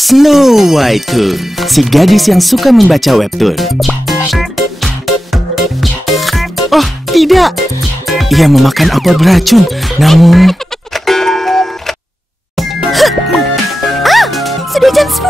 Snow White Toon, si gadis yang suka membaca webtoon. Oh, tidak. Ia memakan apel beracun, namun ah Sudah jam 10.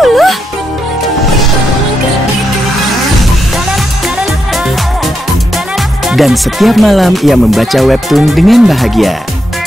dan setiap malam ia membaca webtoon dengan bahagia.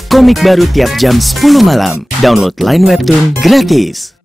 Komik baru tiap jam 10 malam. Download Line Webtoon gratis.